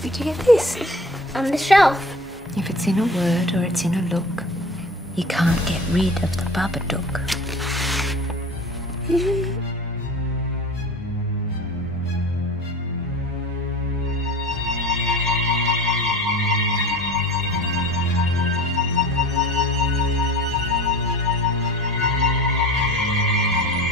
Where'd you get this? On the shelf. If it's in a word or it's in a look, you can't get rid of the Babadook.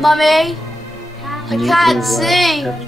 Mummy? I can't see. Uh,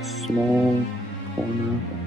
small corner.